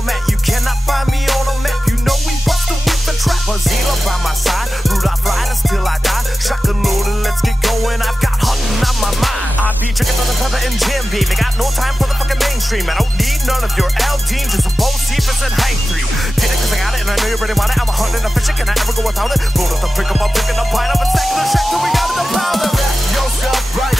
I'm at. You cannot find me on a map. You know we bustin' with the trap. Arzilla by my side, Rudolph riders till I die. Shotgun loaded, let's get going. I've got hunting on my mind. I be drinking on the pepper and Jim Beam. I got no time for the fucking mainstream. I don't need none of your L teams. Just a Bocephus and Hank 3. Get it cause I got it and I know you really want it. I'm a hunting, a fishing. Can I ever go without it? Blow up the pick up,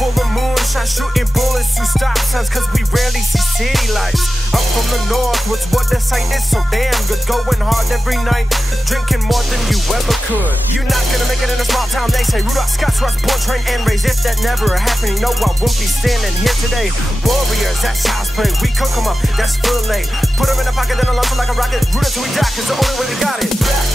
full of moonshine, shooting bullets through stop signs, cause we rarely see city lights. Up from the north, what's what the sight is so damn good. Going hard every night, drinking more than you ever could. You're not gonna make it in a small town, they say. Rudolph Scott's was born, trained, and raised. If that never happened, know I wouldn't be standing here today. Warriors, that's house play. We cook 'em up, that's fillet. Put 'em in a pocket, then I launch 'em like a rocket. Root till we die, cause the only way we got it. Back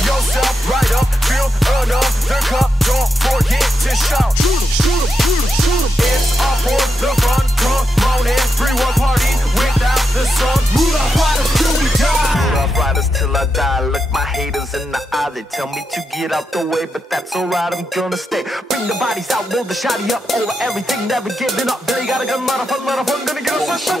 yourself right up, feel another cup. Don't forget to shout. Shoot shoot shoot. It's all for the fun. Come on in, free one party without the sun. Rudolph riders till we die. Rudolph riders till I die. Look my haters in the eye. They tell me to get out the way, but that's alright. I'm gonna stay. Bring the bodies out, roll the shotty up over everything. Never giving up. Billy got a gun, lot of fun, lot of fun. Gonna get us oh, some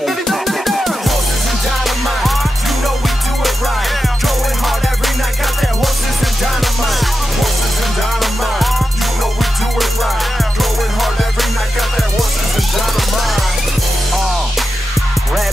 shit.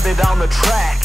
Rabid on the track.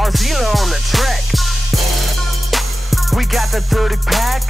Arzilla on the track. We got the 30 pack.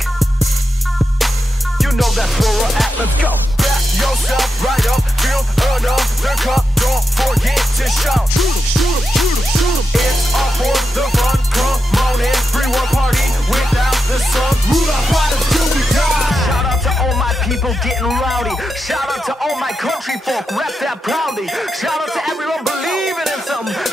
You know that's where we're at. Let's go. Back yourself right up, feel another cup. Don't forget to shout. Shoot 'em, shoot 'em, shoot 'em, shoot 'em. It's all for the fun. Come on in, free one party without the sun. Rudolph riders till we die. Shout out to all my people getting rowdy. Shout out to all my country folk, rap that proudly. Shout out to